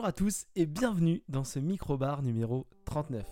Bonjour à tous et bienvenue dans ce microbar numéro 39.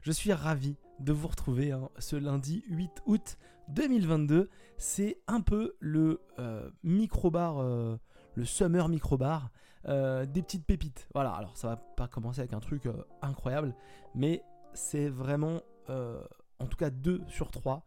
Je suis ravi de vous retrouver hein, ce lundi 8 août 2022. C'est un peu le euh, microbar, euh, le summer microbar euh, des petites pépites. Voilà, alors ça va pas commencer avec un truc euh, incroyable, mais c'est vraiment, en tout cas 2 sur 3.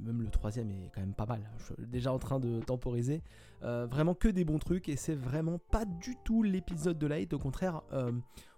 Même le troisième est quand même pas mal. Je suis déjà en train de temporiser. Euh, vraiment que des bons trucs et c'est vraiment pas du tout l'épisode de Light. Au contraire, euh,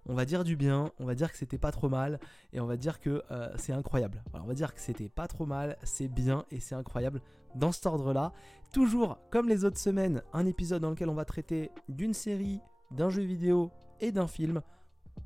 on va dire du bien, on va dire que c'était pas trop mal et on va dire que euh, c'est incroyable. On va dire que c'était pas trop mal, c'est bien et c'est incroyable dans cet ordre-là. Toujours comme les autres semaines, un épisode dans lequel on va traiter d'une série, d'un jeu vidéo et d'un film.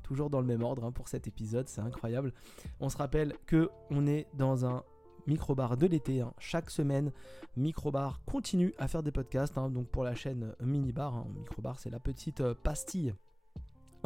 Toujours dans le même ordre hein, pour cet épisode, c'est incroyable. On se rappelle que on est dans un microbar de l'été. hein. Chaque semaine, Microbar continue à faire des podcasts. hein. Donc pour la chaîne Minibar, hein. Microbar c'est la petite euh, pastille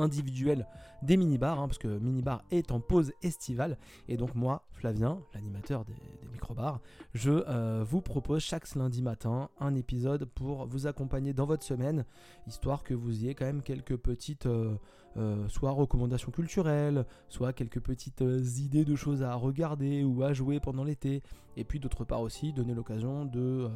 individuelle des minibars, hein, parce que Minibar est en pause estivale. Et donc moi, Flavien, l'animateur des, des microbars, je euh, vous propose chaque lundi matin un épisode pour vous accompagner dans votre semaine, histoire que vous ayez quand même quelques petites, euh, euh, soit recommandations culturelles, soit quelques petites idées de choses à regarder ou à jouer pendant l'été. Et puis d'autre part aussi donner l'occasion de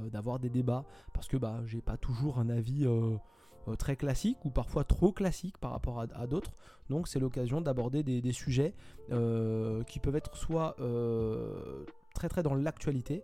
d'avoir des débats, parce que bah j'ai pas toujours un avis. Euh, très classique ou parfois trop classique par rapport à, d'autres. Donc c'est l'occasion d'aborder des, sujets euh, qui peuvent être soit euh, très très dans l'actualité,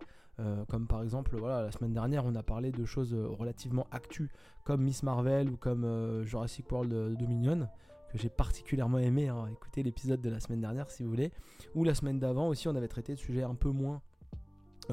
comme par exemple la semaine dernière on a parlé de choses relativement actu comme Miss Marvel ou comme Jurassic World Dominion que j'ai particulièrement aimé. hein. Écoutez l'épisode de la semaine dernière si vous voulez. Ou la semaine d'avant aussi on avait traité de sujets un peu moins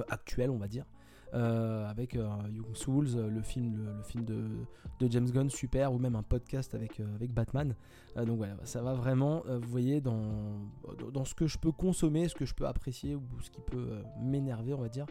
actuels on va dire. Euh, avec euh, Young Souls, euh, le film, le, film de, James Gunn, super, ou même un podcast avec, Batman. Donc voilà, ça va vraiment, vous voyez, dans, ce que je peux consommer, ce que je peux apprécier ou ce qui peut m'énerver, on va dire.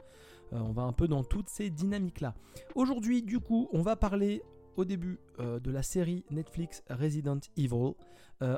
On va un peu dans toutes ces dynamiques-là. Aujourd'hui, du coup, on va parler au début de la série Netflix Resident Evil.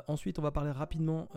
Ensuite, on va parler rapidement,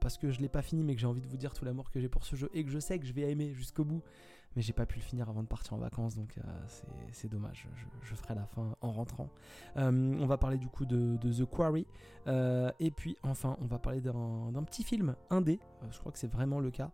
parce que je l'ai pas fini, mais que j'ai envie de vous dire tout l'amour que j'ai pour ce jeu et que je sais que je vais aimer jusqu'au bout. Mais j'ai pas pu le finir avant de partir en vacances, donc euh, c'est- dommage. Je, ferai la fin en rentrant. Euh, on va parler du coup de, The Quarry. Euh, et puis enfin, on va parler d'un petit film indé. Je crois que c'est vraiment le cas.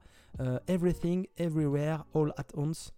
Everything, Everywhere, All at Once.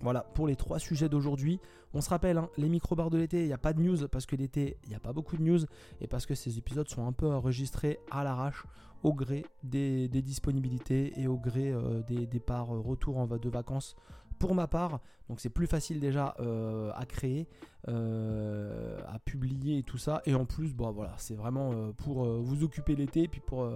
Voilà pour les trois sujets d'aujourd'hui. On se rappelle, hein, les micro-bars de l'été, il n'y a pas de news parce que l'été, il n'y a pas beaucoup de news et parce que ces épisodes sont un peu enregistrés à l'arrache au gré des, disponibilités et au gré euh, des départs euh, retour en de vacances pour ma part. Donc c'est plus facile déjà euh, à créer, à publier et tout ça. Et en plus, bon, voilà, c'est vraiment pour vous occuper l'été, puis pour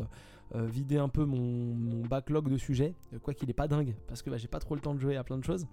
vider un peu mon, backlog de sujets. Quoi qu'il est pas dingue, parce que bah, j'ai pas trop le temps de jouer à plein de choses.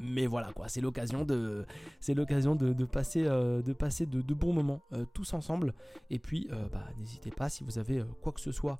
Mais voilà quoi, c'est l'occasion de, passer, euh, de bons moments euh, tous ensemble. Et puis, euh, bah, n'hésitez pas si vous avez quoi que ce soit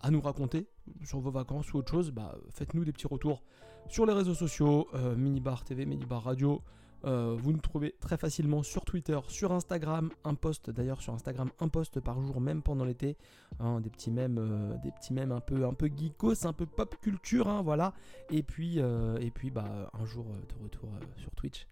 à nous raconter sur vos vacances ou autre chose, bah, faites-nous des petits retours sur les réseaux sociaux, Minibar TV, Minibar Radio. Euh, vous nous trouvez très facilement sur Twitter, sur Instagram, un post d'ailleurs sur Instagram, un post par jour même pendant l'été, Hein, des petits mèmes, euh, des petits mèmes un peu, geekos, un peu pop culture, hein, voilà. Et puis, euh, et puis bah, un jour de retour sur Twitch.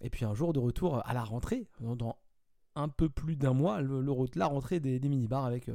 Et puis un jour de retour à la rentrée, dans- un peu plus d'un mois, le, la rentrée des, des minibars avec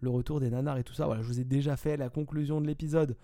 le retour des nanars et tout ça. Voilà, je vous ai déjà fait la conclusion de l'épisode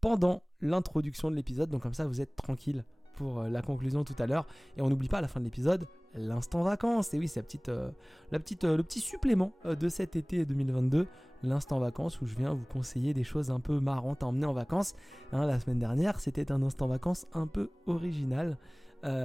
pendant l'introduction de l'épisode, donc comme ça vous êtes tranquille pour euh, la conclusion tout à l'heure. Et on n'oublie pas à la fin de l'épisode l'instant vacances. Et oui, c'est la petite, euh, la petite, euh, le petit supplément de cet été 2022, l'instant vacances où je viens vous conseiller des choses un peu marrantes à emmener en vacances. Hein, la semaine dernière, c'était un instant vacances un peu original.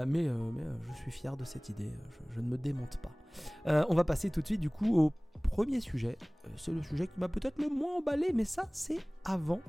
Mais je suis fier de cette idée, je, ne me démonte pas. On va passer tout de suite du coup au premier sujet. C'est le sujet qui m'a peut-être le moins emballé, mais ça c'est avant,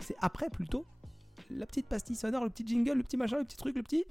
c'est après plutôt. La petite pastille sonore, le petit jingle, le petit machin, le petit truc, le petit...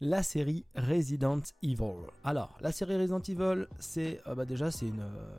La série Resident Evil. Alors, la série Resident Evil, c'est euh, bah déjà c'est une, euh,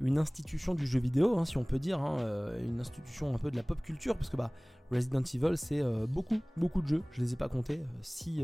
une institution du jeu vidéo, hein, si on peut dire, hein, euh, une institution un peu de la pop culture, parce que bah, Resident Evil, c'est beaucoup, beaucoup de jeux, je les ai pas comptés, 6,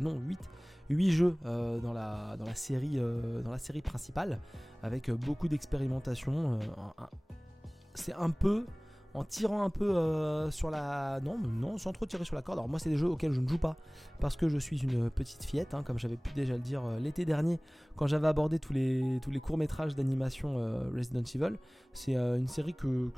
non, 8, 8 jeux dans, la, série, dans la série principale, avec beaucoup d'expérimentation. un- un- c'est un peu, en tirant un peu euh, sur la. Non, non, sans trop tirer sur la corde. Alors, moi, c'est des jeux auxquels je ne joue pas parce que je suis une petite fillette, hein, comme j'avais pu déjà le dire euh, l'été dernier quand j'avais abordé tous les, tous les courts-métrages d'animation euh, Resident Evil. C'est une série que,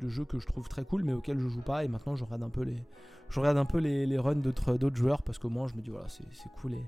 de jeux que je trouve très cool, mais auxquels je joue pas. Et maintenant, je regarde un peu les, runs d'autres joueurs parce que moi, je me dis, voilà, c'est cool. Et,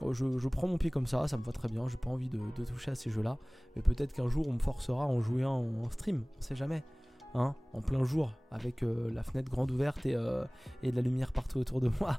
oh, je, prends mon pied comme ça, ça me va très bien. J'ai pas envie de, toucher à ces jeux-là. Mais peut-être qu'un jour, on me forcera à en jouer un en stream. On sait jamais. Hein, en plein jour, avec euh, la fenêtre grande ouverte euh, et, de la lumière partout autour de moi.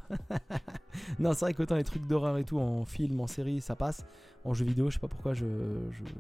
non, c'est vrai qu'autant les trucs d'horreur et tout, en film, en série, ça passe. En jeu vidéo, je sais pas pourquoi, je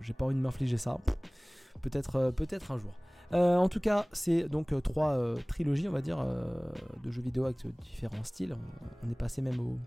j'ai pas envie de m'infliger ça. Peut-être euh, peut-être un jour. en tout cas, c'est donc trois trilogies, on va dire, de jeux vidéo avec différents styles. On, est passé même au,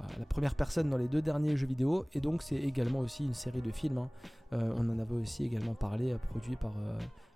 à la première personne dans les deux derniers jeux vidéo, et donc c'est également aussi une série de films. Hein. on en avait aussi également parlé, produit par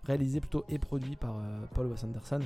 réalisé plutôt et produit par euh, Paul Wes Anderson.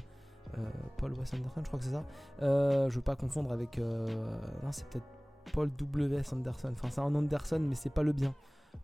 Euh, Paul Wes Anderson, je crois que c'est ça. Euh, je veux pas confondre avec. non, c'est peut-être Paul W.S. Anderson. Enfin, c'est un Anderson, mais c'est pas le bien.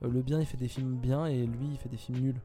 le bien, il fait des films bien et lui, il fait des films nuls.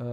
Oh,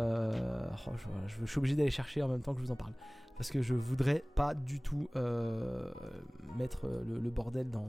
je, suis obligé d'aller chercher en même temps que je vous en parle. Parce que je voudrais pas du tout mettre le, bordel dans,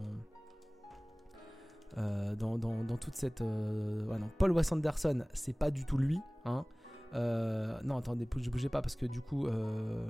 dans, dans, toute cette. Paul Wes Anderson, c'est pas du tout lui. Hein. Euh, non, attendez, je bougeais pas parce que du coup, euh,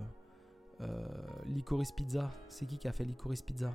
euh, Licorice Pizza, c'est qui qui a fait Licorice Pizza?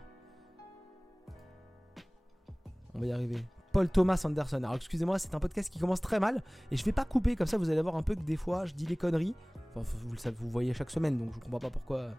On va y arriver. Paul Thomas Anderson. Alors excusez-moi, c'est un podcast qui commence très mal et je vais pas couper comme ça. Vous allez voir un peu que des fois je dis les conneries. Enfin, vous le savez, vous voyez chaque semaine, donc je comprends pas pourquoi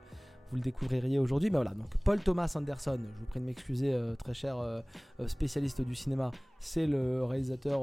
vous le découvririez aujourd'hui. Mais voilà, donc Paul Thomas Anderson, je vous prie de m'excuser, euh, très cher euh, euh, spécialiste du cinéma, c'est le réalisateur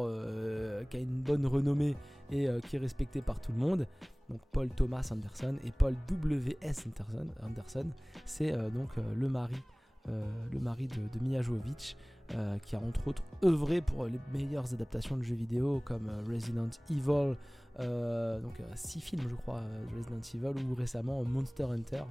qui a une bonne renommée et qui est respecté par tout le monde. Donc Paul Thomas Anderson et Paul W.S. Anderson, Anderson c'est donc le mari, le mari de, Mia Jovovich. qui a entre autres œuvré pour les meilleures adaptations de jeux vidéo comme Resident Evil, donc 6 films je crois Resident Evil ou récemment Monster Hunter.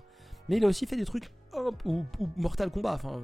Mais il a aussi fait des trucs ou, Mortal Kombat. Enfin,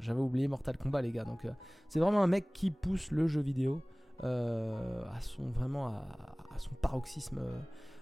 j'avais oublié Mortal Kombat, les gars. Donc, euh, c'est vraiment un mec qui pousse le jeu vidéo euh, à son vraiment à, son paroxysme.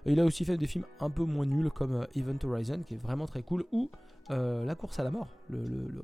il a aussi fait des films un peu moins nuls comme euh, Event Horizon, qui est vraiment très cool, ou La course à la mort, le,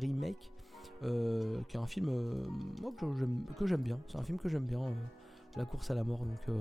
remake, qui est un film que j'aime bien. C'est un film que j'aime bien, La course à la mort. Donc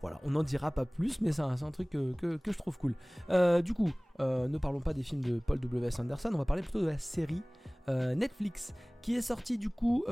voilà, on n'en dira pas plus, mais c'est un, truc que, je trouve cool. Euh, du coup, euh, ne parlons pas des films de Paul W.S. Anderson, on va parler plutôt de la série euh, Netflix qui est sortie du coup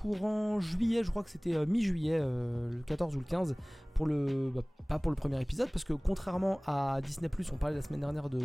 courant juillet, je crois que c'était mi-juillet, le 14 ou le 15, le, bah, pas pour le premier épisode, parce que contrairement à Disney ⁇ on parlait la semaine dernière de,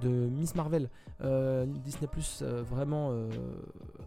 de Miss Marvel, Disney ⁇ vraiment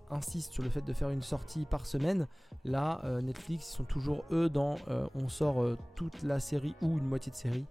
insiste sur le fait de faire une sortie par semaine. Là, Netflix, ils sont toujours eux dans on sort toute la série ou une moitié de série.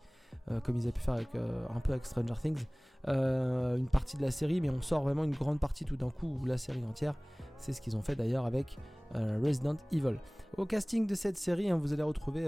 Euh, comme ils avaient pu faire avec, euh, un peu avec Stranger Things, euh, une partie de la série, mais on sort vraiment une grande partie tout d'un coup, ou la série entière. C'est ce qu'ils ont fait d'ailleurs avec Resident Evil. Au casting de cette série, hein, vous allez retrouver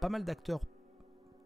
pas mal d'acteurs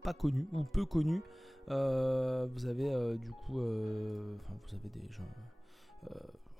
pas connus ou peu connus. vous avez du coup, vous avez des gens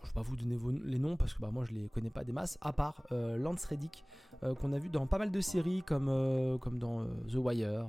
je vais pas vous donner les noms parce que bah, moi je les connais pas des masses, à part Lance Reddick qu'on a vu dans pas mal de séries comme, comme dans The Wire,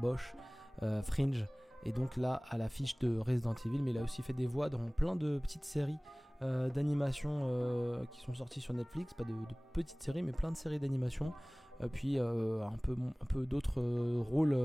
Bosch, euh, Fringe, et donc là à l'affiche de Resident Evil, mais il a aussi fait des voix dans plein de petites séries euh, d'animation euh, qui sont sorties sur Netflix, pas de, petites séries, mais plein de séries d'animation, puis un peu, un peu d'autres rôles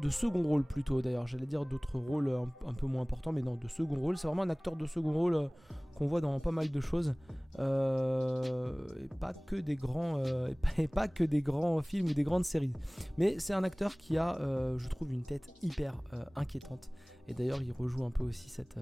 de second rôle plutôt d'ailleurs, j'allais dire d'autres rôles un, peu moins importants, mais non, de second rôle. C'est vraiment un acteur de second rôle euh, qu'on voit dans pas mal de choses. Euh, et pas que des grands euh, et, pas, que des grands films ou des grandes séries. Mais c'est un acteur qui a, je trouve, une tête hyper inquiétante. Et d'ailleurs, il rejoue un peu aussi cette,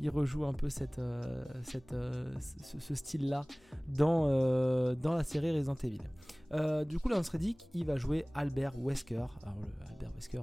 il rejoue un peu cette, cette ce, style-là dans, dans la série Resident Evil. du coup, Lance Reddick, il va jouer Albert Wesker. Alors, Albert Wesker,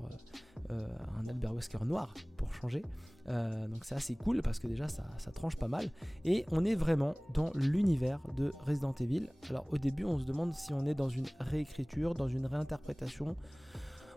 un Albert Wesker noir pour changer. donc c'est assez cool parce que déjà ça, ça, tranche pas mal. Et on est vraiment dans l'univers de Resident Evil. Alors au début on se demande si on est dans une réécriture, dans une réinterprétation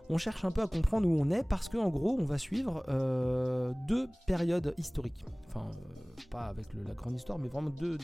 on cherche un peu à comprendre où on est parce qu'en gros, on va suivre euh, deux périodes historiques. Enfin, euh, pas avec la grande histoire, mais vraiment deux,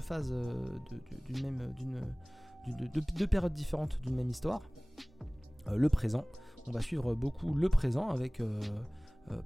phases euh, d'une même, de, deux périodes différentes d'une même histoire. le présent, on va suivre beaucoup le présent avec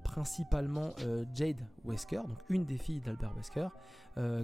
principalement Jade Wesker, donc une des filles d'Albert Wesker,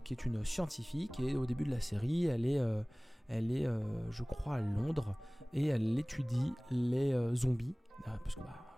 qui est une scientifique et au début de la série, elle est, elle est je crois, à Londres et elle étudie les zombies, parce que bah,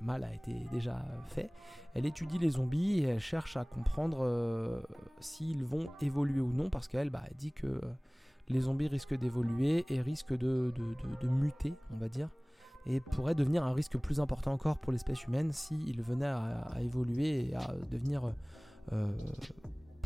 le mal a été déjà fait. Elle étudie les zombies et elle cherche à comprendre euh, s'ils vont évoluer ou non, parce qu'elle bah, dit que euh, les zombies risquent d'évoluer et risquent de, muter, on va dire, et pourraient devenir un risque plus important encore pour l'espèce humaine s'ils venaient à, évoluer et à devenir euh,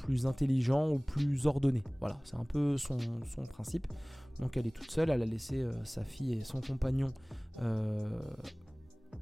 plus intelligents ou plus ordonnés. Voilà, c'est un peu son, principe. Donc elle est toute seule, elle a laissé sa fille et son compagnon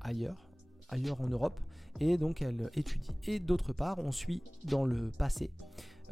ailleurs, ailleurs en Europe, et donc elle étudie. Et d'autre part, on suit dans le passé,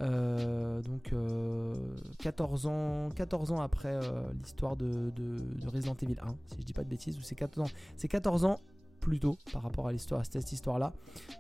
euh, donc 14, euh, ans, 14 ans après euh, l'histoire de, Resident Evil 1, si je dis pas de bêtises, ou c'est 14 ans, c'est 14 ans plus tôt par rapport à cette histoire-là.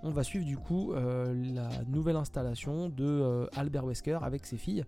On va suivre du coup la nouvelle installation de Albert Wesker avec ses filles,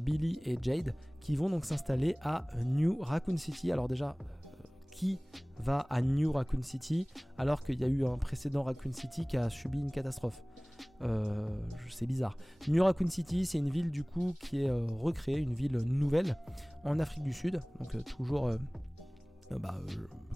Billy et Jade, qui vont donc s'installer à New Raccoon City. Alors déjà, qui va à New Raccoon City alors qu'il y a eu un précédent Raccoon City qui a subi une catastrophe. Euh, c'est bizarre. New Raccoon City, c'est une ville du coup qui est euh, recréée, une ville nouvelle en Afrique du Sud, donc euh, toujours, bah,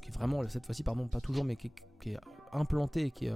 qui est vraiment cette fois-ci, pardon, pas toujours, mais qui, est implantée et qui est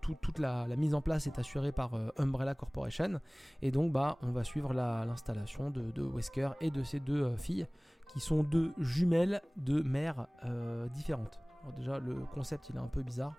toute la, mise en place est assurée par Umbrella Corporation et donc bah on va suivre l'installation de, Wesker et de ses deux filles qui sont deux jumelles de mères euh, différentes. Déjà, le concept il est un peu bizarre.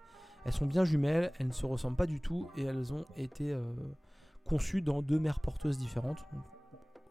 Elles sont bien jumelles, elles ne se ressemblent pas du tout et elles ont été euh, conçues dans deux mères porteuses différentes.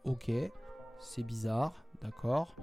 ok, c'est bizarre, d'accord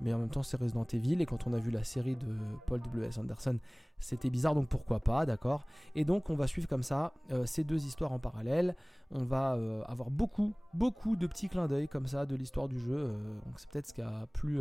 mais en même temps c'est Resident Evil et quand on a vu la série de Paul W.S. Anderson c'était bizarre donc pourquoi pas d'accord et donc on va suivre comme ça euh, ces deux histoires en parallèle on va euh, avoir beaucoup beaucoup de petits clins d'œil comme ça de l'histoire du jeu euh, donc c'est peut-être ce qui a plu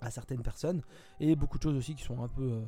à certaines personnes et beaucoup de choses aussi qui sont un peu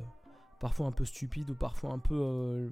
parfois un peu stupides ou parfois un peu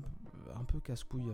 un peu casse-couille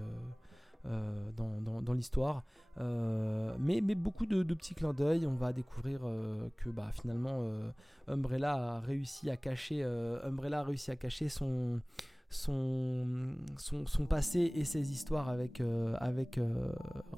euh, dans, l'histoire. Euh, mais, beaucoup de, petits clins d'œil. On va découvrir euh, que bah, finalement Umbrella a réussi à cacher, Umbrella a réussi à cacher son, son, passé et ses histoires avec, avec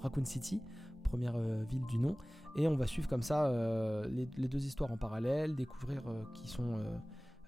Raccoon City, première ville du nom. Et on va suivre comme ça les, deux histoires en parallèle, découvrir qui sont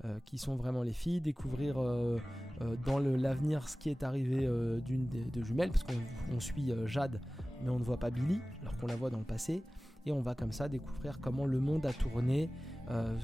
euh, qui sont vraiment les filles, découvrir euh, euh, dans l'avenir ce qui est arrivé d'une des deux jumelles, parce qu'on suit Jade, mais on ne voit pas Billy, alors qu'on la voit dans le passé, et on va comme ça découvrir comment le monde a tourné,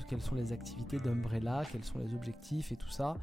quelles sont les activités d'Umbrella, quels sont les objectifs et tout ça.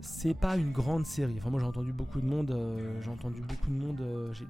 C'est pas une grande série. Enfin, moi j'ai entendu beaucoup de monde, j'ai entendu beaucoup de monde,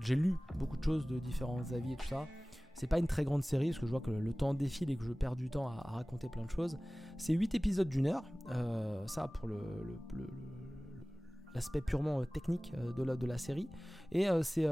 j'ai lu beaucoup de choses de différents avis et tout ça. C'est pas une très grande série parce que je vois que le, temps défile et que je perds du temps à, raconter plein de choses. C'est 8 épisodes d'une heure. Euh, ça pour le, l'aspect purement euh, technique euh, de la, série. Et c'est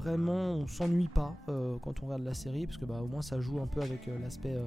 vraiment, on s'ennuie pas quand on regarde la série, parce que bah, au moins ça joue un peu avec l'aspect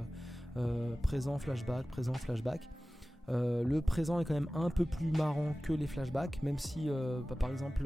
présent, flashback, présent, flashback. le présent est quand même un peu plus marrant que les flashbacks, même si bah, par exemple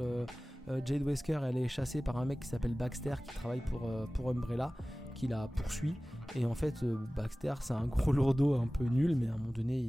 Jade Wesker, elle est chassée par un mec qui s'appelle Baxter, qui travaille pour, euh, pour Umbrella, qui la poursuit. Et en fait, euh, Baxter, c'est un gros lourdeau un peu nul, mais à un moment donné,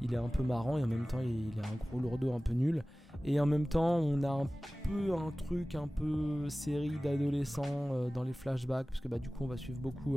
il, est un peu marrant et en même temps, il est un gros lourdeau un peu nul. Et en même temps, on a un peu un truc un peu série d'adolescents dans les flashbacks, parce que bah, du coup, on va suivre beaucoup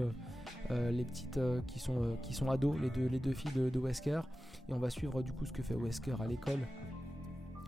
les petites qui, sont, qui sont ados, les deux, les deux filles de Wesker. Et on va suivre du coup ce que fait Wesker à l'école.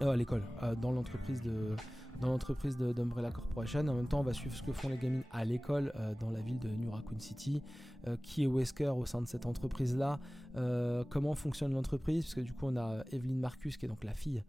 À l'école, dans l'entreprise de, dans l'entreprise d'Umbrella Corporation. En même temps, on va suivre ce que font les gamines à l'école euh, dans la ville de New Raccoon City. Euh, qui est Wesker au sein de cette entreprise-là? Euh, Comment fonctionne l'entreprise? Parce que du coup, on a Evelyn Marcus, qui est donc la fille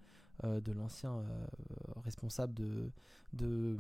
de l'ancien responsable de, de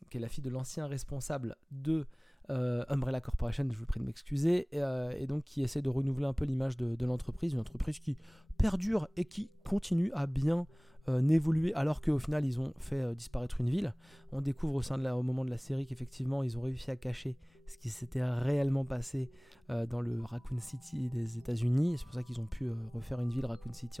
qui est la fille de l'ancien responsable de Umbrella Corporation, je vous prie de m'excuser, et, donc qui essaie de renouveler un peu l'image de, l'entreprise, une entreprise qui perdure et qui continue à bien euh, n'évoluer alors qu'au final ils ont fait euh, disparaître une ville. On découvre au, sein de moment de la série qu'effectivement ils ont réussi à cacher ce qui s'était réellement passé euh, dans le Raccoon City des États-Unis. C'est pour ça qu'ils ont pu euh, refaire une ville Raccoon City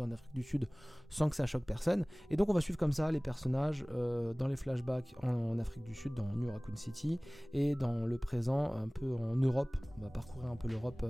en Afrique du Sud sans que ça choque personne. Et donc on va suivre comme ça les personnages euh, dans les flashbacks en, Afrique du Sud, dans New Raccoon City, et dans le présent un peu en Europe. On va parcourir un peu l'Europe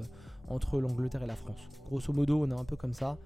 entre l'Angleterre et la France. Grosso modo, on a un peu comme ça.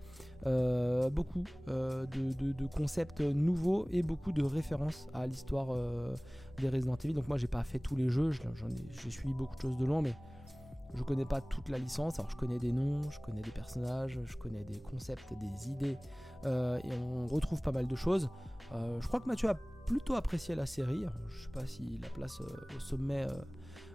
Beaucoup de, concepts nouveaux et beaucoup de références à l'histoire des Resident Evil. Donc moi j'ai pas fait tous les jeux, j'ai suivi beaucoup de choses de loin, mais je connais pas toute la licence. Alors je connais des noms, je connais des personnages, je connais des concepts, des idées, euh, et on retrouve pas mal de choses. Euh, je crois que Mathieu a plutôt apprécié la série. Je sais pas s'il la place euh, au sommet.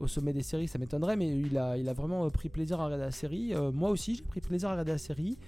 au sommet des séries, ça m'étonnerait, mais il a, il a vraiment pris plaisir à regarder la série. moi aussi, j'ai pris plaisir à regarder la série.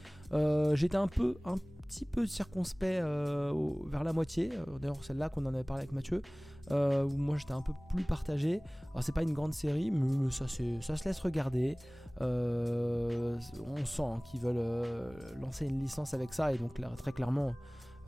J'étais un peu, un petit peu circonspect vers la moitié. D'ailleurs, celle-là qu'on en avait parlé avec Mathieu. Euh, où moi j'étais un peu plus partagé. Alors c'est pas une grande série, mais, ça, ça se laisse regarder. Euh, on sent qu'ils veulent euh, lancer une licence avec ça, et donc très clairement,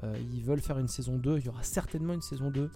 ils veulent faire une saison 2. Il y aura certainement une saison 2.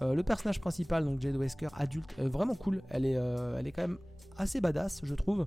le personnage principal, donc Jade Wesker, adulte, vraiment cool. Elle est, elle est quand même assez badass, je trouve.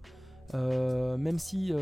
même si,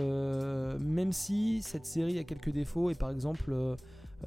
même si cette série a quelques défauts et par exemple,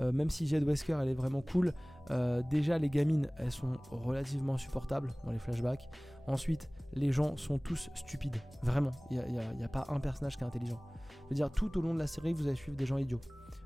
même si Jade Wesker elle est vraiment cool, euh, déjà, les gamines, elles sont relativement supportables dans les flashbacks. Ensuite, les gens sont tous stupides. Vraiment, il n'y a, pas un personnage qui est intelligent. Je veux dire, tout au long de la série, vous allez suivre des gens idiots.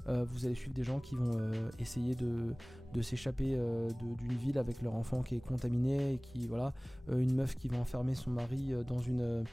Euh, vous allez suivre des gens qui vont euh, essayer de, s'échapper d'une ville avec leur enfant qui est contaminé et qui, voilà, une meuf qui va enfermer son mari dans une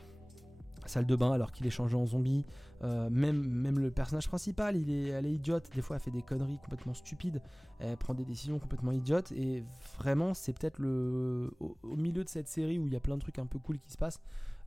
salle de bain alors qu'il est changé en zombie. Euh, même, le personnage principal, il est, elle est idiote. Des fois, elle fait des conneries complètement stupides. Elle prend des décisions complètement idiotes. Et vraiment, c'est peut-être le au, milieu de cette série où il y a plein de trucs un peu cool qui se passent.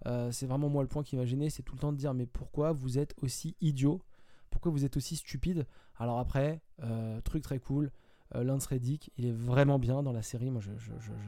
Euh, c'est vraiment moi le point qui m'a gêné. C'est tout le temps de dire mais pourquoi vous êtes aussi idiot Pourquoi vous êtes aussi stupide Alors après, euh, truc très cool. Lance Reddick, il est vraiment bien dans la série. Moi,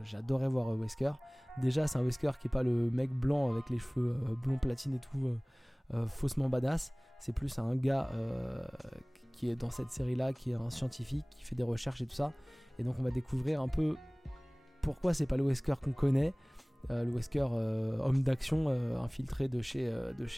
j'adorais voir Wesker. Déjà, c'est un Wesker qui est pas le mec blanc avec les cheveux blond platine et tout euh, faussement badass. C'est plus un gars euh, qui est dans cette série-là, qui est un scientifique, qui fait des recherches et tout ça. Et donc on va découvrir un peu pourquoi c'est pas le Wesker qu'on connaît. Euh, le Wesker homme d'action infiltré de chez,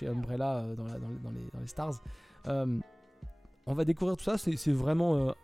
Umbrella dans, les, Stars. On va découvrir tout ça, c'est vraiment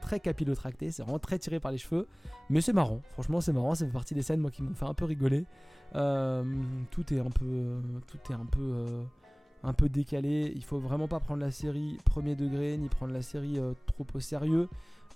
très capillotracté, c'est vraiment très tiré par les cheveux, mais c'est marrant, franchement c'est marrant, ça fait partie des scènes moi qui m'ont fait un peu rigoler. tout est un peu, tout est un peu décalé. Il faut vraiment pas prendre la série premier degré ni prendre la série euh, trop au sérieux.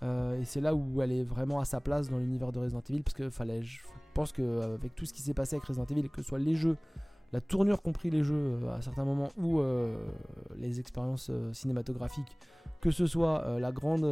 Euh, et c'est là où elle est vraiment à sa place dans l'univers de Resident Evil parce que fallait, je pense que euh, avec tout ce qui s'est passé avec Resident Evil, que ce soit les jeux, la tournure compris les jeux à certains moments ou les expériences cinématographiques, que ce soit la grande,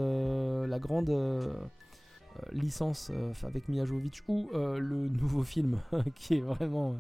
licence avec Mia Jovovich ou le nouveau film qui est vraiment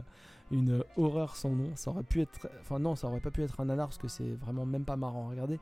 une horreur sans nom. Ça aurait pu être, enfin non, ça aurait pas pu être un nanar parce que c'est vraiment même pas marrant à regarder.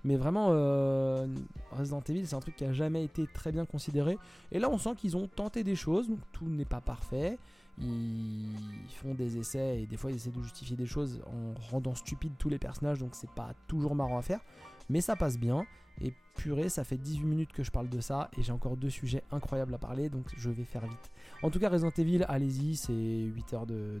Mais vraiment, euh, Resident Evil, c'est un truc qui a jamais été très bien considéré. Et là, on sent qu'ils ont tenté des choses, donc tout n'est pas parfait. Ils font des essais et des fois ils essaient de justifier des choses en rendant stupides tous les personnages, donc c'est pas toujours marrant à faire. Mais ça passe bien. Et purée, ça fait 18 minutes que je parle de ça et j'ai encore deux sujets incroyables à parler, donc je vais faire vite. En tout cas, Resident Evil, allez-y, c'est 8 heures de,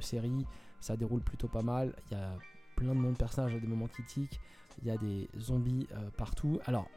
série, ça déroule plutôt pas mal. Il y a plein de noms de personnages à des moments critiques, il y a des zombies euh, partout. Alors,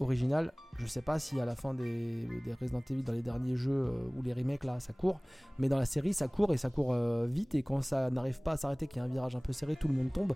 original, je sais pas si à la fin des, Resident Evil dans les derniers jeux euh, ou les remakes là ça court, mais dans la série ça court et ça court euh, vite et quand ça n'arrive pas à s'arrêter, qu'il y a un virage un peu serré, tout le monde tombe.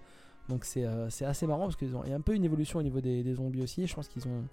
Donc euh, c'est assez marrant parce qu'il y a un peu une évolution au niveau des, zombies aussi. Je pense qu'ils ont,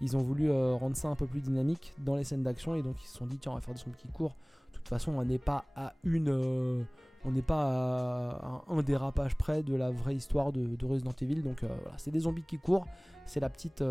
ils ont voulu euh, rendre ça un peu plus dynamique dans les scènes d'action et donc ils se sont dit tiens on va faire des zombies qui courent. De toute façon on n'est pas à une, euh, on n'est pas à un, dérapage près de la vraie histoire de, Resident Evil. Donc voilà c'est des zombies qui courent. C'est la petite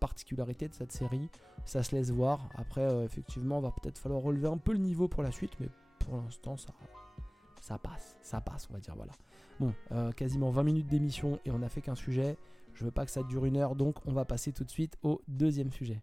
particularité de cette série. Ça se laisse voir. Après effectivement va peut-être falloir relever un peu le niveau pour la suite mais pour l'instant ça, passe, ça passe on va dire voilà. Bon, euh, quasiment 20 minutes d'émission et on a fait qu'un sujet. Je veux pas que ça dure une heure, donc on va passer tout de suite au deuxième sujet.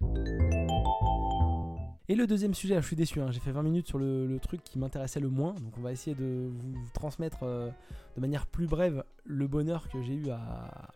Et le deuxième sujet, je suis déçu, hein, j'ai fait 20 minutes sur le, truc qui m'intéressait le moins, donc on va essayer de vous transmettre euh, de manière plus brève le bonheur que j'ai eu à,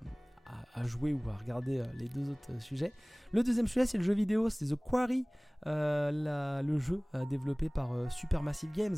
à, jouer ou à regarder les deux autres sujets. Le deuxième sujet, c'est le jeu vidéo, c'est The Quarry, le jeu développé par Supermassive Games.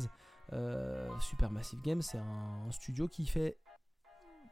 Supermassive Games, c'est un, studio qui fait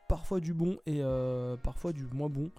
parfois du bon et parfois du moins bon.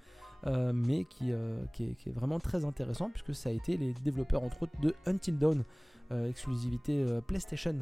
Mais qui, qui, est, vraiment très intéressant puisque ça a été les développeurs entre autres de Until Dawn, exclusivité PlayStation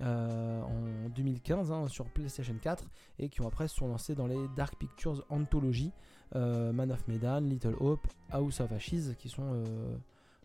euh, en 2015 hein, sur PlayStation 4 et qui ont après se sont lancés dans les Dark Pictures Anthology, euh, Man of Medan, Little Hope, House of Ashes, qui sont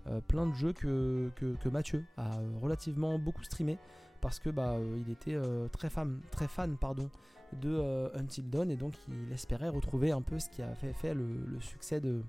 euh, plein de jeux que, Mathieu a relativement beaucoup streamé parce que bah, il était très fan, très fan pardon, de Until Dawn et donc il espérait retrouver un peu ce qui a fait, le, succès de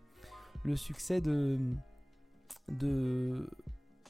le succès de de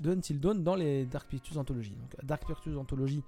Until Dawn dans les Dark Pictures Anthology. Dark Pictures Anthology,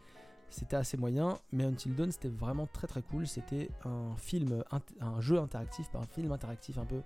c'était assez moyen, mais Until Dawn, c'était vraiment très très cool. C'était un film, un jeu interactif, un film interactif un peu.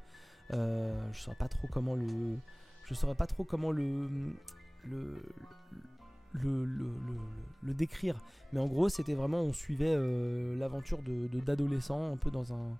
Euh, je saurais pas trop comment le, je saurais pas trop comment le, le, le, décrire. Mais en gros, c'était vraiment, on suivait euh, l'aventure de d'adolescents, un peu dans un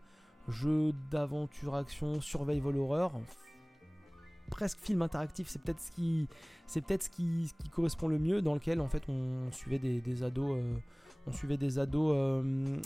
jeu d'aventure action survival horror presque film interactif, c'est peut-être ce qui, c'est peut-être ce qui, qui, correspond le mieux, dans lequel en fait on suivait des, ados, euh, on suivait des ados, euh,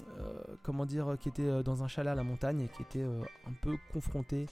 comment dire, qui étaient dans un chalet à la montagne et qui étaient un peu confrontés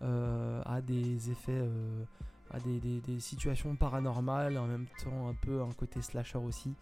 à des effets, à des, situations paranormales, en même temps un peu un côté slasher aussi.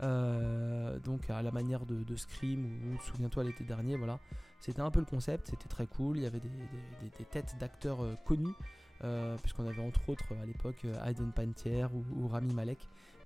donc à la manière de, Scream ou, souviens-toi l'été dernier, voilà. C'était un peu le concept, c'était très cool. Il y avait des, têtes d'acteurs connus euh, puisqu'on avait entre autres à l'époque euh, Aiden Pantier ou, Rami Malek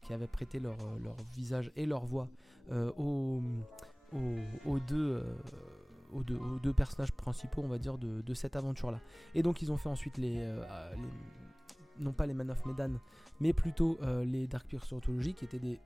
qui avaient prêté leur, euh, leur visage et leur voix aux, aux, deux, aux, deux, personnages principaux, on va dire, de, de cette aventure-là. Et donc ils ont fait ensuite les, non pas les Man of Medan, mais plutôt les Dark Pictures qui étaient des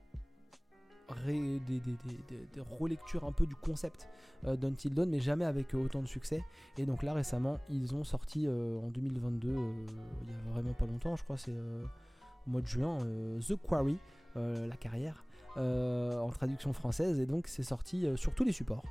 relectures un peu du concept euh, d'Until Dawn, mais jamais avec euh, autant de succès. Et donc là récemment, ils ont sorti euh, en 2022, il y a vraiment pas longtemps, je crois, c'est au mois de juin, The Quarry, la carrière. en traduction française et donc c'est sorti sur tous les supports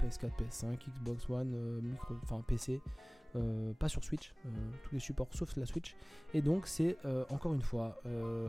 PS4, PS5, Xbox One, micro, PC, pas sur Switch, tous les supports sauf la Switch. Et donc c'est encore une fois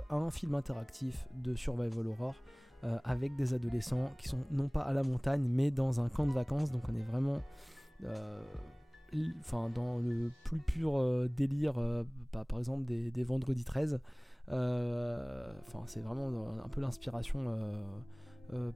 un film interactif de survival horror euh, avec des adolescents qui sont non pas à la montagne mais dans un camp de vacances. Donc on est vraiment euh, dans le plus pur euh, délire, bah, par exemple des, vendredis 13. Enfin, c'est vraiment un peu l'inspiration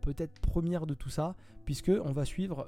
peut-être première de tout ça, puisque on va suivre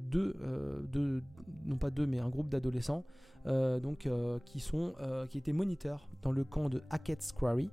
deux, deux, non pas deux, mais un groupe d'adolescents euh, donc, euh, qui, sont, euh, qui étaient moniteurs dans le camp de Hackett's Quarry.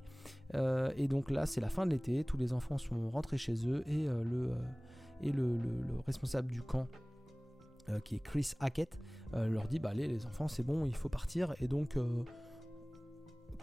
et donc là, c'est la fin de l'été, tous les enfants sont rentrés chez eux et, le, et le, responsable du camp, qui est Chris Hackett, leur dit bah allez les enfants c'est bon, il faut partir. Et donc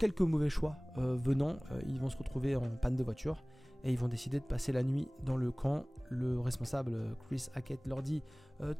quelques mauvais choix venant, ils vont se retrouver en panne de voiture et ils vont décider de passer la nuit dans le camp. Le responsable, Chris Hackett, leur dit euh,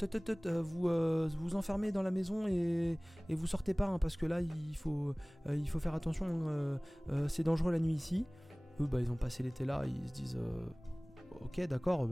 euh, vous euh, vous enfermez dans la maison et, et vous sortez pas, hein, parce que là, il faut, il faut faire attention, c'est dangereux la nuit ici. Eux, bah, ils ont passé l'été là, ils se disent Ok, d'accord, on,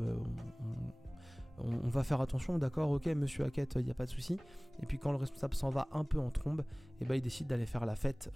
va faire attention, d'accord, ok, monsieur Hackett, il n'y a pas de souci. Et puis quand le responsable s'en va un peu en trombe, et bah, il décide d'aller faire la fête,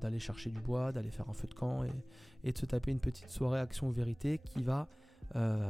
d'aller chercher du bois, d'aller faire un feu de camp et, de se taper une petite soirée action vérité qui va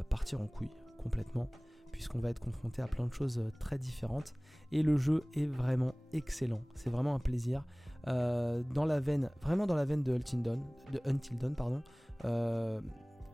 partir en couille complètement puisqu'on va être confronté à plein de choses euh, très différentes. Et le jeu est vraiment excellent. C'est vraiment un plaisir. Euh, dans la veine, vraiment dans la veine de Until Dawn, de Until pardon, euh,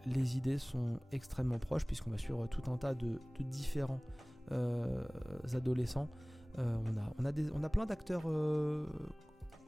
les idées sont extrêmement proches puisqu'on va suivre tout un tas de, différents adolescents. on, a, on, a plein d'acteurs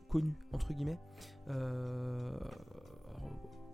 connus, entre guillemets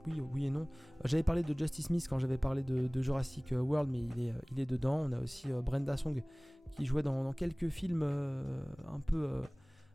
oui, oui et non. J'avais parlé de Justice Smith quand j'avais parlé de, Jurassic World, mais il est, dedans. On a aussi euh, Brenda Song qui jouait dans, quelques films euh, un, peu, euh,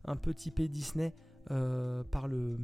un typés Disney par le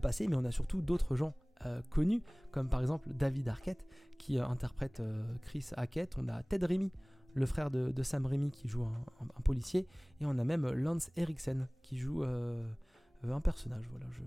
passé, mais on a surtout d'autres gens connus, comme par exemple David Arquette qui interprète Chris Hackett. On a Ted Remy, le frère de, Sam Remy qui joue un, policier, et on a même Lance Eriksen qui joue un personnage. Voilà, je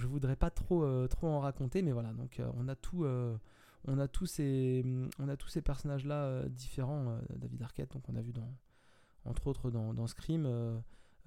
je voudrais pas trop, euh, trop en raconter, mais voilà, donc euh, on a tout. Euh, on a tous ces, on a tous ces personnages-là différents, David Arquette, donc on a vu dans, entre autres dans, dans Scream.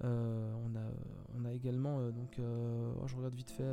on, a, on a également, donc, oh, je regarde vite fait.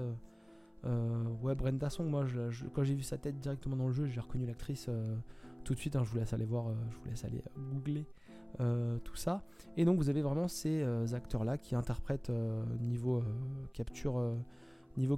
Ouais, Brenda Song, moi, quand j'ai vu sa tête directement dans le jeu, j'ai reconnu l'actrice tout de suite. Hein, je vous laisse aller voir, je vous laisse aller googler tout ça. Et donc, vous avez vraiment ces acteurs-là qui interprètent niveau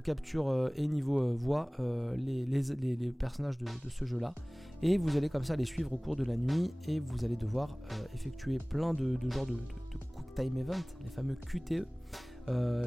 capture euh, et niveau euh, voix euh, les, personnages de, ce jeu là et vous allez comme ça les suivre au cours de la nuit et vous allez devoir effectuer plein de, genres de, quick time event les fameux QTE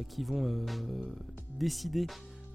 qui vont décider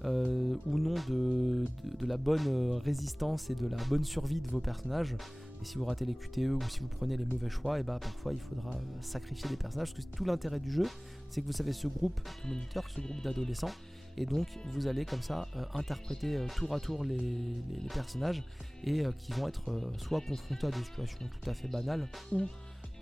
ou non de, la bonne résistance et de la bonne survie de vos personnages et si vous ratez les QTE ou si vous prenez les mauvais choix, et bah parfois il faudra sacrifier des personnages. Parce que tout l'intérêt du jeu, c'est que vous savez ce groupe de moniteurs, ce groupe d'adolescents, et donc vous allez comme ça euh, interpréter euh, tour à tour les, personnages et euh, qui vont être soit confrontés à des situations tout à fait banales ou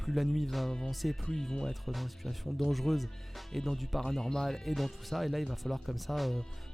plus la nuit va avancer, plus ils vont être dans des situations dangereuses et dans du paranormal et dans tout ça. Et là, il va falloir comme ça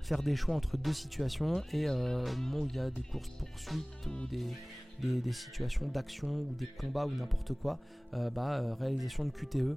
faire des choix entre deux situations et au moment où il y a des courses poursuites ou des, situations d'action ou des combats ou n'importe quoi, euh, bah, euh, réalisation de QTE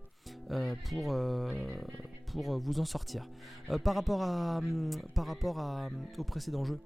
euh, pour, vous en sortir. par rapport, hum, à, au précédent jeu,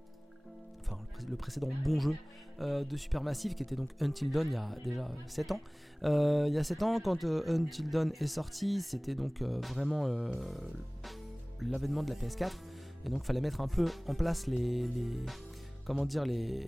enfin le précédent bon jeu de Supermassive qui était donc Until Dawn il y a déjà 7 ans. il y a 7 ans, quand Until Dawn est sorti, c'était donc vraiment l'avènement de la PS4 et donc fallait mettre un peu en place les, comment dire les,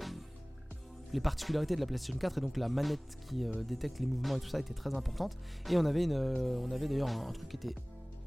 les particularités de la PlayStation 4 et donc la manette qui euh, détecte les mouvements et tout ça était très importante. Et on avait, une, euh, on avait d'ailleurs un, truc qui était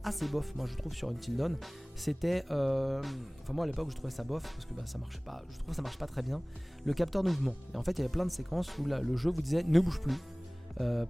assez bof, moi je trouve, sur Until Dawn. C'était. Euh, enfin, moi à l'époque, je trouvais ça bof parce que bah, ça marchait pas. Je trouve ça marche pas très bien. Le capteur de mouvement. Et en fait, il y avait plein de séquences où le jeu vous disait ne bouge plus.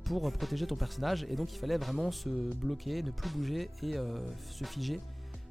pour protéger ton personnage et donc il fallait vraiment se bloquer, ne plus bouger et se figer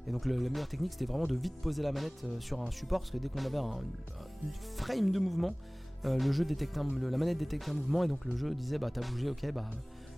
et donc la meilleure technique c'était vraiment de vite poser la manette sur un support parce que dès qu'on avait un, frame de mouvement, euh, le jeu la manette détectait un mouvement et donc le jeu disait bah t'as bougé, ok bah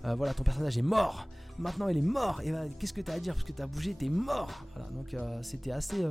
euh, voilà ton personnage est mort. Maintenant il est mort et bah, qu'est-ce que t'as à dire? Parce que t'as bougé, t'es mort. Voilà donc euh, c'était assez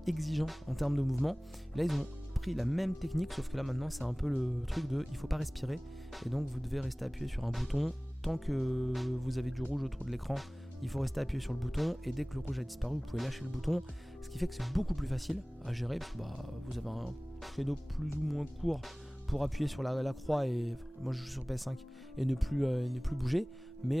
exigeant en termes de mouvement. là ils ont pris la même technique sauf que là maintenant c'est un peu le truc de il faut pas respirer et donc vous devez rester appuyé sur un bouton tant que vous avez du rouge autour de l'écran il faut rester appuyé sur le bouton et dès que le rouge a disparu vous pouvez lâcher le bouton ce qui fait que c'est beaucoup plus facile à gérer bah, vous avez un créneau plus ou moins court pour appuyer sur la, croix et moi je joue sur PS5 et ne plus, euh, ne plus bouger. Mais,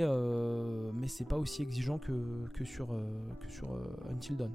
euh, mais c'est pas aussi exigeant que, que sur, euh, que sur Until Dawn.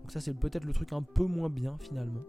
Donc ça c'est peut-être le truc un peu moins bien finalement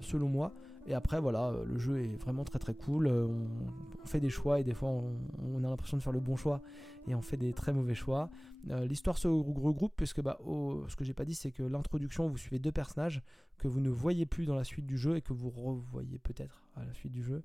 selon moi et après, voilà, euh, le jeu est vraiment très très cool. Euh, on, fait des choix et des fois on, a l'impression de faire le bon choix et on fait des très mauvais choix. Euh, l'histoire se regroupe puisque bah, ce que j'ai pas dit, c'est que l'introduction, vous suivez deux personnages que vous ne voyez plus dans la suite du jeu et que vous revoyez peut-être à la suite du jeu.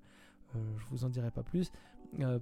je vous en dirai pas plus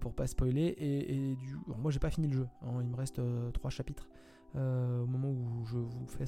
pour pas spoiler. Et, du, moi j'ai pas fini le jeu. Hein. il me reste trois chapitres au moment où je vous fais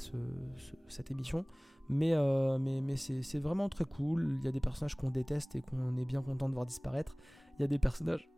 cette émission. Mais, euh, mais, mais c'est vraiment très cool. Il y a des personnages qu'on déteste et qu'on est bien content de voir disparaître. Il y a des personnages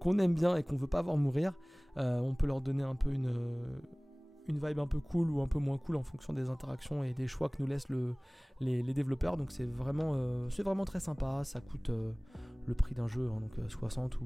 qu'on aime bien et qu'on veut pas voir mourir. Euh, on peut leur donner un peu une, vibe un peu cool ou un peu moins cool en fonction des interactions et des choix que nous laissent le, les, développeurs. Donc c'est vraiment, euh, vraiment très sympa. Ça coûte le prix d'un jeu, hein, donc 60 ou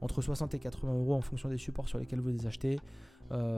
entre 60 et 80 euros en fonction des supports sur lesquels vous les achetez.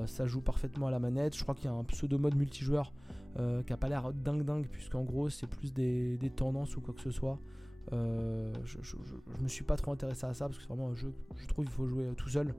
ça joue parfaitement à la manette. Je crois qu'il y a un pseudo mode multijoueur euh, qui a pas l'air dingue dingue, puisqu'en gros c'est plus des, tendances ou quoi que ce soit. Euh, je, je, me suis pas trop intéressé à ça parce que c'est vraiment un jeu je trouve qu'il faut jouer tout seul.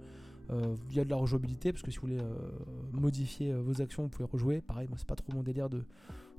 Euh, il y a de la rejouabilité parce que si vous voulez modifier vos actions, vous pouvez rejouer. Pareil, moi c'est pas trop mon délire de,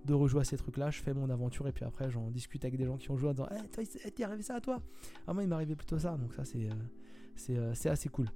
de rejouer à ces trucs-là. Je fais mon aventure et puis après j'en discute avec des gens qui ont joué en disant Eh, toi, il arrivé ça à toi? Ah, moi il m'est arrivé plutôt ça. Donc ça c'est assez cool.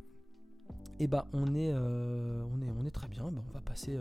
Et bah on est, on on est très bien. Bah, on va passer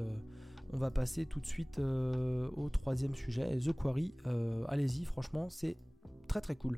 on va passer tout de suite euh, au troisième sujet, The Quarry. Euh, allez-y, franchement, c'est très très cool.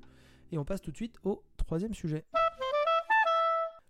Et on passe tout de suite au troisième sujet.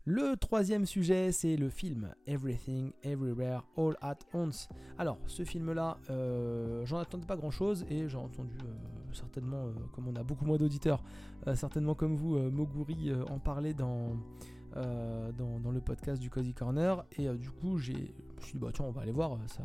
Le troisième sujet, c'est le film Everything, Everywhere, All at Once. Alors, ce film-là, euh, j'en attendais pas grand-chose et j'ai entendu certainement, comme on a beaucoup moins d'auditeurs, certainement comme vous, Moguri en parler dans, dans, le podcast du Cozy Corner. Et du coup, j'ai me suis dit, bah tiens, on va aller voir, ça,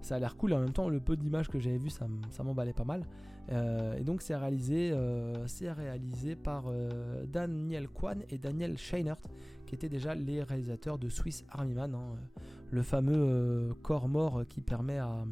ça a l'air cool. Et en même temps, le peu d'images que j'avais vu, ça, ça m'emballait pas mal. et donc c'est réalisé, réalisé par Daniel Kwan et Daniel Scheinert, qui étaient déjà les réalisateurs de Swiss Army Man, hein, le fameux corps mort qui permet à,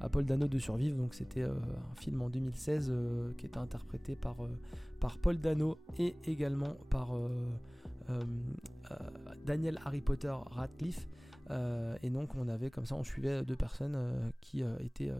à Paul Dano de survivre. Donc c'était un film en 2016 qui était interprété par, par Paul Dano et également par Daniel Harry Potter Radcliffe. Euh, et donc on avait comme ça, on suivait deux personnes euh, qui euh, étaient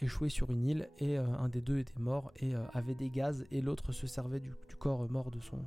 échouées sur une île et un des deux était mort et avait des gaz et l'autre se servait du, corps mort de son,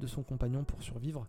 de son compagnon pour survivre,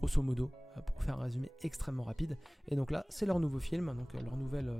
grosso modo, pour faire un résumé extrêmement rapide. Et donc là, c'est leur nouveau film, donc leur nouvelle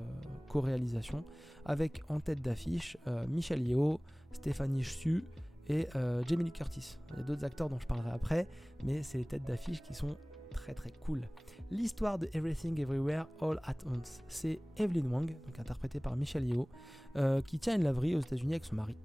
co-réalisation, avec en tête d'affiche Michel Yeo, Stéphanie Chu et Jamie Lee Curtis. Il y a d'autres acteurs dont je parlerai après, mais c'est les têtes d'affiche qui sont très très cool. L'histoire de Everything Everywhere All at Once. C'est Evelyn Wang, donc interprétée par Michelle Yeoh, euh, qui tient une laverie aux États-Unis avec son mari.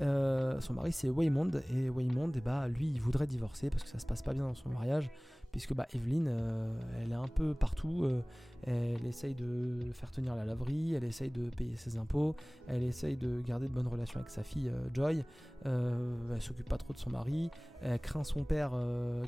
Euh, son mari c'est Waymond et Waymond bah, lui il voudrait divorcer parce que ça se passe pas bien dans son mariage puisque bah, Evelyn, euh, elle est un peu partout. Euh, elle essaye de faire tenir la laverie, elle essaye de payer ses impôts, elle essaye de garder de bonnes relations avec sa fille euh, Joy. elle s'occupe pas trop de son mari. Elle craint son père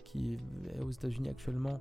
qui est aux États-Unis actuellement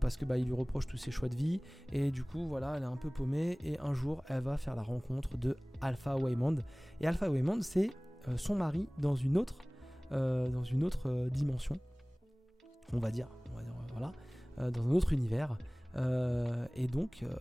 parce que bah, lui reproche tous ses choix de vie. Et du coup, voilà, elle est un peu paumée. Et un jour, elle va faire la rencontre de Alpha Waymond. Et Alpha Waymond, c'est son mari dans une autre dimension on va dire, on va dire voilà, euh, dans un autre univers. Euh, et donc, et euh,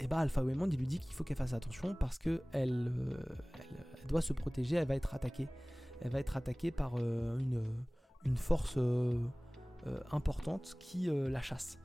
eh ben, Alpha Waymond, il lui dit qu'il faut qu'elle fasse attention parce que elle, doit se protéger, elle va être attaquée. Elle va être attaquée par une, force importante qui la chasse.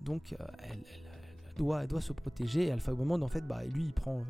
donc, elle, doit, se protéger. Et Alpha Waymond, en fait, bah, lui, il prend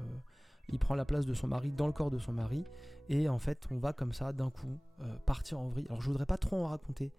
il prend la place de son mari dans le corps de son mari et en fait on va comme ça d'un coup partir en vrille alors je voudrais pas trop en raconter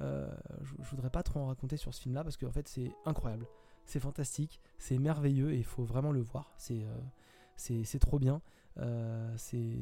euh, je, voudrais pas trop en raconter sur ce film-là parce qu'en fait c'est incroyable, c'est fantastique, c'est merveilleux et il faut vraiment le voir. C'est euh, c'est trop bien. Euh, c'est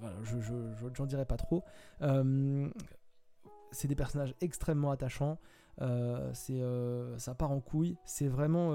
voilà, je j'en dirai pas trop. c'est des personnages extrêmement attachants. c'est ça part en couille. C'est vraiment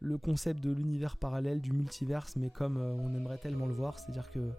le concept de l'univers parallèle, du multiverse, mais comme on aimerait tellement le voir. C'est-à-dire que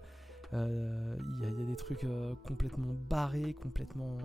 il y, a des trucs complètement barrés, complètement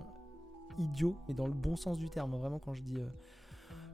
idiot, mais dans le bon sens du terme. Vraiment, quand je dis, euh,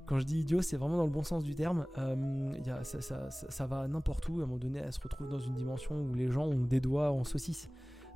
quand je dis idiot, c'est vraiment dans le bon sens du terme. Euh, ça, va n'importe où. À un moment donné, elle se retrouve dans une dimension où les gens ont des doigts en saucisse.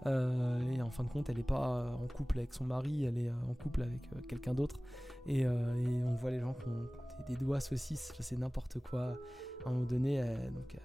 Euh, et en fin de compte, elle n'est pas en couple avec son mari, elle est en couple avec quelqu'un d'autre. Et, on voit les gens qui ont des, doigts saucisses, c'est n'importe quoi. À un moment donné, elle, donc,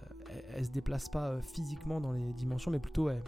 elle, se déplace pas physiquement dans les dimensions, mais plutôt elle,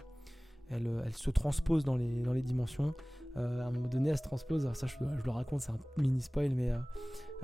elle, se transpose dans les, dans les dimensions. Euh, à un moment donné, elle se transpose, ça je, le raconte, c'est un mini spoil, mais euh,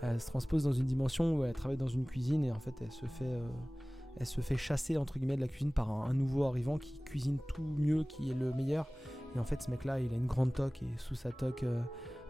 elle se transpose dans une dimension où elle travaille dans une cuisine et en fait elle se fait, euh, elle se fait chasser entre guillemets de la cuisine par un, nouveau arrivant qui cuisine tout mieux, qui est le meilleur. Et en fait, ce mec-là, il a une grande toque et sous sa toque,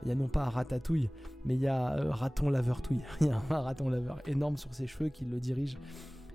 il y a non pas un ratatouille, mais il y a raton laveur touille. il y a un raton laveur énorme sur ses cheveux qui le dirige.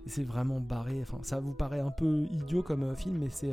c'est vraiment barré. Enfin, ça vous paraît un peu idiot comme film, mais c'est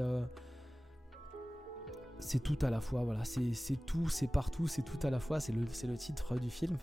c'est tout à la fois, voilà, c'est tout, c'est partout, c'est tout à la fois, c'est le, titre du film,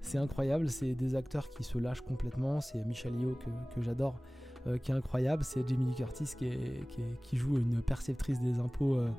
c'est incroyable, c'est des acteurs qui se lâchent complètement, c'est Michel Yeoh que, j'adore, euh, qui est incroyable, c'est Jamie Lee Curtis qui, joue une perceptrice des impôts euh,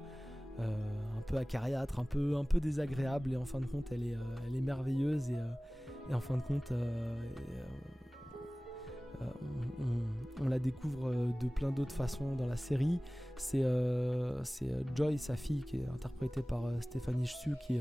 euh, un peu acariâtre, un peu, un peu désagréable, et en fin de compte, elle est, elle est merveilleuse, et, en fin de compte, on, la découvre euh, de plein d'autres façons dans la série. C'est euh, Joy, sa fille, qui est interprétée par Stéphanie Chu, qui,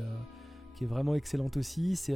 qui est vraiment excellente aussi. C'est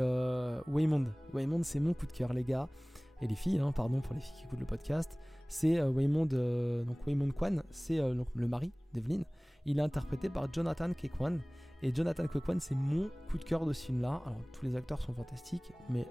Waymond. Waymond, c'est mon coup de cœur, les gars. Et les filles, hein, pardon pour les filles qui écoutent le podcast. C'est Waymond, donc Waymond Kwan, c'est le mari d'Evelyn. Il est interprété par Jonathan Kekwan. Et Jonathan Kekwan, c'est mon coup de cœur de ce film-là. Alors, tous les acteurs sont fantastiques, mais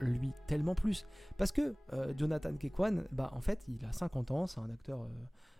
lui tellement plus. Parce que euh, Jonathan Kekwan, bah, en fait, il a 50 ans, c'est un acteur euh,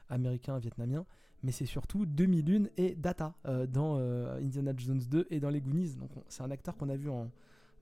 américain, vietnamien, mais c'est surtout 2001 et Data euh, dans Indiana Jones 2 et dans les Goonies. Donc c'est un acteur qu'on a vu en,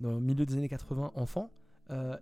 dans le milieu des années 80 enfant,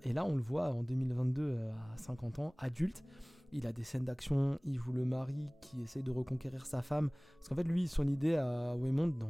et là on le voit en 2022 à 50 ans, adulte. Il a des scènes d'action, il joue le mari qui essaye de reconquérir sa femme. Parce qu'en fait, lui, son idée à Waymond, dans,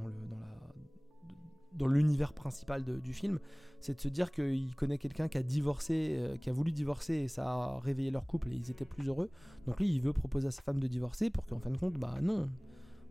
dans l'univers principal du film, c'est de se dire qu'il connaît quelqu'un qui a divorcé, euh, qui a voulu divorcer et ça a réveillé leur couple et ils étaient plus heureux. Donc lui, il veut proposer à sa femme de divorcer pour qu'en fin de compte, bah non,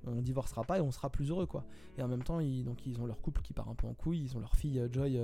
on divorcera pas et on sera plus heureux quoi. Et en même temps, ils, donc ils ont leur couple qui part un peu en couille, ils ont leur fille euh, Joy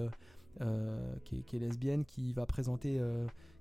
euh, qui, est, lesbienne qui va présenter,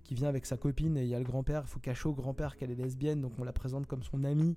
qui vient avec sa copine et il y a le grand-père, il faut cacher au grand-père qu'elle est lesbienne, donc on la présente comme son amie.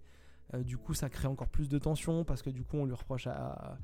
du coup, ça crée encore plus de tension parce que du coup, on lui reproche à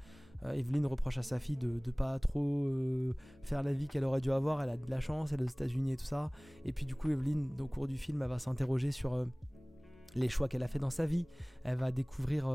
Evelyn reproche à sa fille de ne pas trop euh, faire la vie qu'elle aurait dû avoir. Elle a de la chance, elle est aux États-Unis et tout ça. Et puis du coup, Evelyn, au cours du film, elle va s'interroger sur euh, les choix qu'elle a fait dans sa vie. Elle va découvrir,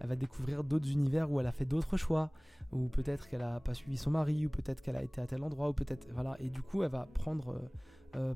elle va découvrir d'autres univers où elle a fait d'autres choix, ou peut-être qu'elle a pas suivi son mari, ou peut-être qu'elle a été à tel endroit, ou peut-être voilà. Et du coup, elle va prendre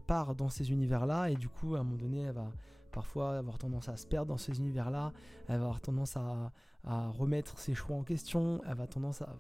part dans ces univers-là, et du coup, à un moment donné, elle va parfois avoir tendance à se perdre dans ces univers-là. Elle va avoir tendance à, à remettre ses choix en question. Elle va tendance à.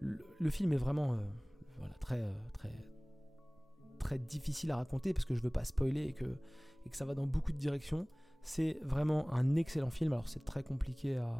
le, film est vraiment euh, très, euh, très, très difficile à raconter parce que je veux pas spoiler et que, et que ça va dans beaucoup de directions. C'est vraiment un excellent film. Alors c'est très compliqué à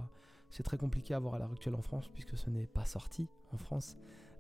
c'est très compliqué à voir à l'heure actuelle en France puisque ce n'est pas sorti en France.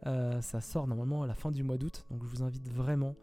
Euh, ça sort normalement à la fin du mois d'août, donc je vous invite vraiment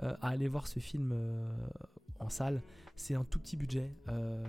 à aller voir ce film salle. C'est un tout petit budget. Euh,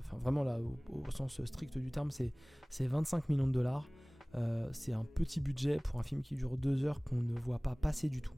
enfin, vraiment, là, au, sens strict du terme, c'est 25 millions de dollars. Euh, c'est un petit budget pour un film qui dure deux heures qu'on ne voit pas passer du tout.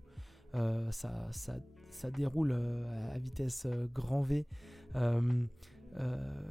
Euh, ça, ça, ça, déroule à vitesse grand V.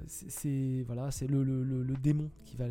c'est voilà, le, le, le, démon qui va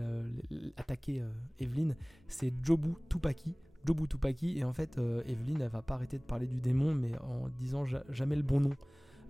attaquer Evelyn. C'est Jobu Tupaki. Jobu Tupaki. Et en fait, Evelyn, elle va pas arrêter de parler du démon, mais en disant jamais le bon nom.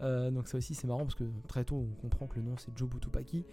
Euh, donc ça aussi c'est marrant parce que très tôt on comprend que le nom c'est Jobu Tupaki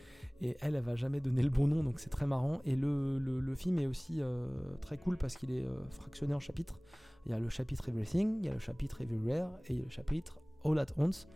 et elle elle va jamais donner le bon nom donc c'est très marrant et le, le, film est aussi euh, très cool parce qu'il est euh, fractionné en chapitres. Il y a le chapitre Everything, il y a le chapitre Everywhere et il y a le chapitre All at Once.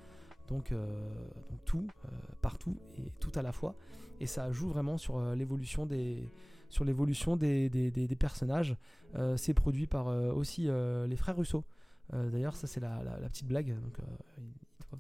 Donc, tout, partout et tout à la fois. Et ça joue vraiment sur l'évolution des, sur l'évolution des, des, personnages. c'est produit par aussi les frères Russo. D'ailleurs, ça c'est la, la, petite blague. Donc,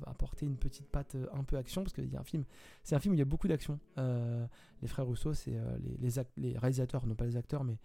apporter une petite patte euh, un peu action parce que y a un film, c'est un film où il y a beaucoup d'action. Euh, les frères Rousseau, c'est euh, les, réalisateurs, non pas les acteurs, mais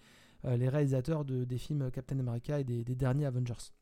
les réalisateurs de, des films Captain America et des, derniers Avengers.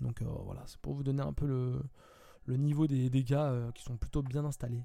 Donc voilà, c'est pour vous donner un peu le, niveau des gars qui sont plutôt bien installés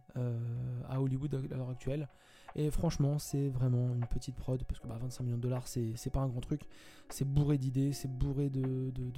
à Hollywood à l'heure actuelle. Et franchement, c'est vraiment une petite prod, parce que bah, 25 millions de dollars, c'est pas un grand truc. C'est bourré d'idées, c'est bourré de, de,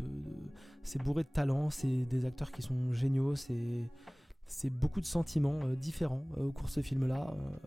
c'est bourré de talent, c'est des acteurs qui sont géniaux, c'est beaucoup de sentiments euh, différents euh, au cours de ce film-là. Euh,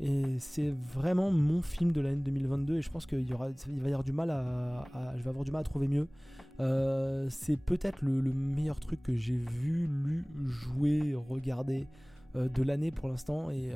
et c'est vraiment mon film de l'année 2022 et je pense qu'il y aura, il va y avoir du mal à, je vais avoir du mal à trouver mieux. c'est peut-être le, le, meilleur truc que j'ai vu, lu, joué, regardé de l'année pour l'instant et,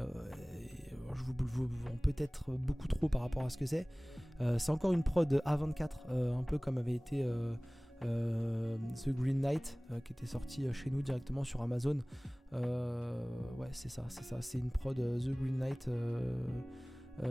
je vous, vous peut-être beaucoup trop par rapport à ce que c'est. Euh, c'est encore une prod A24, euh, un peu comme avait été euh, The Green Knight, qui était sorti chez nous directement sur Amazon. ouais, c'est ça, c'est ça. C'est une prod The Green Knight.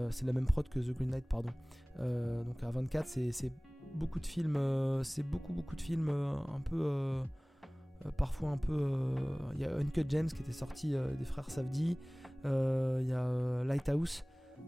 c'est la même prod que The Green Knight, pardon. donc A24, c'est beaucoup de films, c'est beaucoup beaucoup de films un peu parfois un peu. Il y a Uncut James qui était sorti des frères Savdi. Euh, il y a euh, Lighthouse.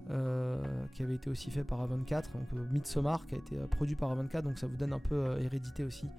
Euh, qui avait été aussi fait par A24, donc Midsommar qui a été produit par A24, donc ça vous donne un peu hérédité aussi,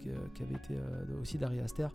qui, avait été aussi d'Ari Aster.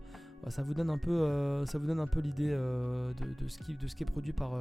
ça vous donne un peu, ça vous donne un peu l'idée de, ce qui, est produit par,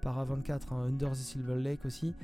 par A24, hein. Under the Silver Lake aussi.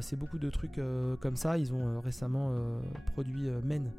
c'est beaucoup de trucs comme ça. Ils ont récemment produit Men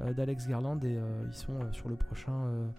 d'Alex Garland et ils sont sur le prochain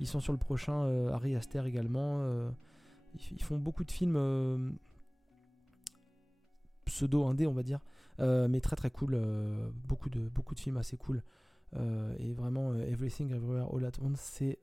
ils sont sur le prochain euh, Harry Aster également. Euh, ils, font beaucoup de films euh, pseudo indé on va dire mais très très cool beaucoup de beaucoup de films assez cool et vraiment Everything Everywhere All at Once c'est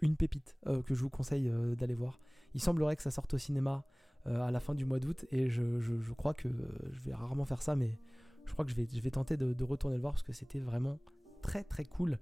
une pépite que je vous conseille d'aller voir il semblerait que ça sorte au cinéma à la fin du mois d'août et je, je, crois que je vais rarement faire ça mais je crois que je vais, je vais tenter de retourner le voir parce que c'était vraiment très très cool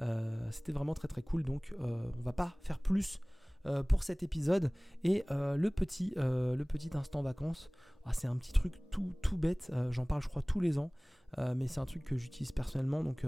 euh, c'était vraiment très très cool. Donc euh, on va pas faire plus euh, pour cet épisode. Et le, petit, le petit instant vacances, ah, c'est un petit truc tout, tout bête. J'en parle je crois tous les ans. mais c'est un truc que j'utilise personnellement. Donc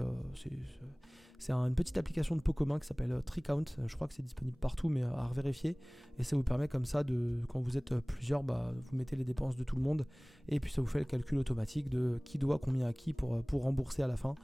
C'est une petite application de pot commun qui s'appelle TreeCount. Je crois que c'est disponible partout, mais à revérifier. Et ça vous permet comme ça de, quand vous êtes plusieurs, bah, vous mettez les dépenses de tout le monde. Et puis ça vous fait le calcul automatique de qui doit combien à qui pour rembourser à la fin.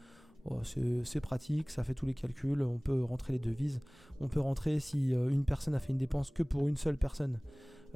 C'est pratique, ça fait tous les calculs, on peut rentrer les devises, on peut rentrer si une personne a fait une dépense que pour une seule personne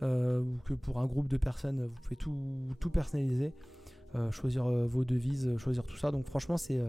ou que pour un groupe de personnes, vous pouvez tout, personnaliser. Euh, choisir euh, vos devises, euh, choisir tout ça. Donc franchement, c'est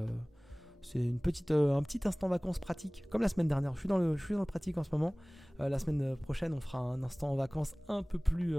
une petite, un petit instant vacances pratique, comme la semaine dernière. Je suis dans le, pratique en ce moment. la semaine prochaine, on fera un instant en vacances un peu plus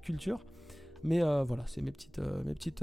culture. Mais voilà, c'est mes petites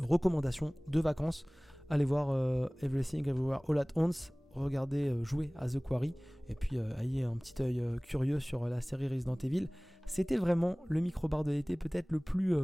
recommandations de vacances. Allez voir Everything Everywhere All at Once. Regardez jouer à The Quarry. Et puis ayez un petit œil curieux sur la série Resident Evil. C'était vraiment le micro-bar de l'été, peut-être le plus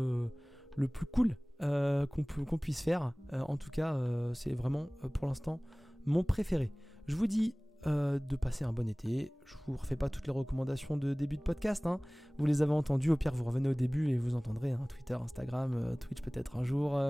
le plus cool euh, qu'on puisse faire. Euh, en tout cas, euh, c'est vraiment pour l'instant mon préféré. Je vous dis de passer un bon été. Je vous refais pas toutes les recommandations de début de podcast. Hein. Vous les avez entendues. Au pire, vous revenez au début et vous entendrez hein, Twitter, Instagram, Twitch peut-être un jour.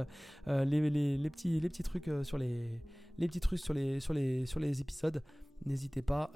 Les, petits, les petits trucs sur les, petits trucs sur les, sur les, sur les épisodes. N'hésitez pas,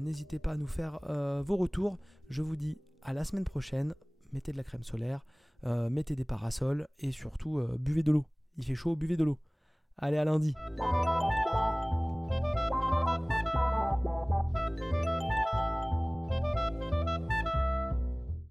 n'hésitez pas à nous faire vos retours. Je vous dis à la semaine prochaine. Mettez de la crème solaire. Euh, mettez des parasols et surtout euh, buvez de l'eau. Il fait chaud, buvez de l'eau. Allez, à lundi.